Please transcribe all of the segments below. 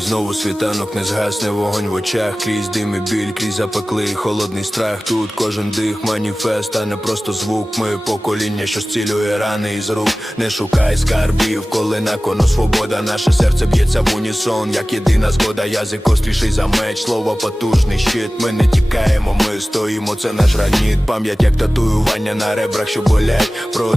Знову світанок не згасне вогонь в очах, крізь дим і біль, крізь запеклий холодний страх. Тут кожен дих, маніфест, а не просто звук. Ми покоління, що зцілює рани із рук. Не шукай скарбів, коли на кону свобода. Наше серце б'ється в унісон, як єдина згода. Язик остріший за меч, слово потужний щит. Ми не тікаємо, ми стоїмо, це наш граніт. Пам'ять як татуювання на ребрах, що болять. Про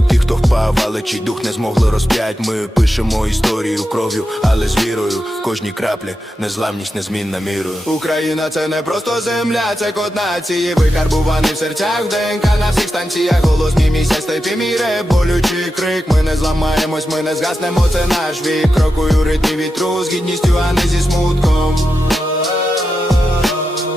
тих, хто впав, але чий дух не змогли розп'ять. Ми пишемо історію кров'ю, але з вірою в кожній краплі. Незламність незмінна мірою. Україна це не просто земля, це код нації Викарбуваний в серцях, ДНК на всіх станціях. Голос мій місяць степі міре, болючий крик. Ми не зламаємось, ми не згаснемо, це наш вік. Крокую ритмі вітру з гідністю, а не зі смутком.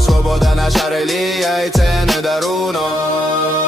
Свобода наша релія, і це не дарунок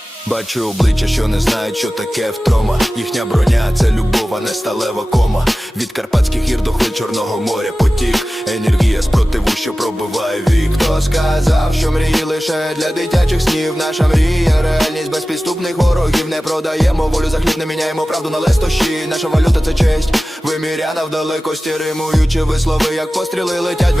Бачу обличчя, що не знають, що таке втрома. Їхня броня це любов, а не сталева кома. Від Карпатських гір до хвиль Чорного моря потік. Енергія спротиву, що пробиває вік. Хто сказав, що мрії лише для дитячих снів Наша мрія, реальність без підступних ворогів Не продаємо волю за хліб, не міняємо правду на лестощі Наша валюта це честь, виміряна в далекості Римуючи вислови, як постріли летять в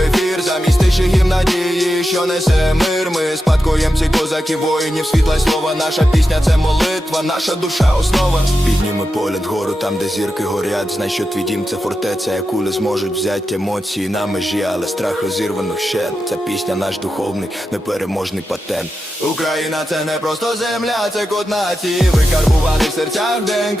ефір Замість тиші гімн надії, що несе мир Ми спадкоємці козаків, воїнів, світла й слова Наша пісня це молитва, наша душа основа Підніми погляд гору, там, де зірки горять. Знай, що твій дім це фортеця, як кули зможуть взяти емоції на межі, але страх розірваних ще. Ця пісня наш духовний, непереможний патент. Україна це не просто земля, це код нації Викарбуваний в серцях, ДНК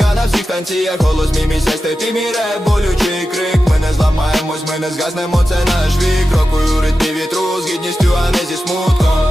на всіх станціях Голос мій місяць степі міре, болючий крик Ми не зламаємось, ми не згаснемо, це наш вік Крокую у ритмі вітру з гідністю, а не зі смутком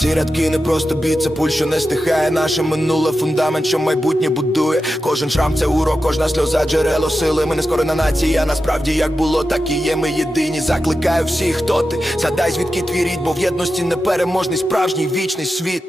ці рядки не просто бій, це пуль, що не стихає. Наше минуле фундамент, що майбутнє будує. Кожен шрам це урок, кожна сльоза джерело сили. Ми не скорена нація, насправді як було, так і є. Ми єдині, закликаю всіх, хто ти? Задай звідки твій рід, бо в єдності непереможний справжній вічний світ.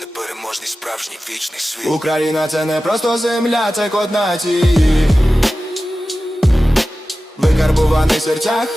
Непереможний справжній вічний світ. Україна це не просто земля, це код нації. Викарбуваний в серцях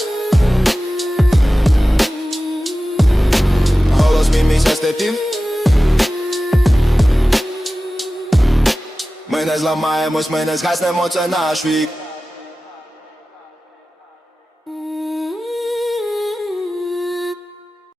мій степів Ми не зламаємось, ми не згаснемо, це наш вік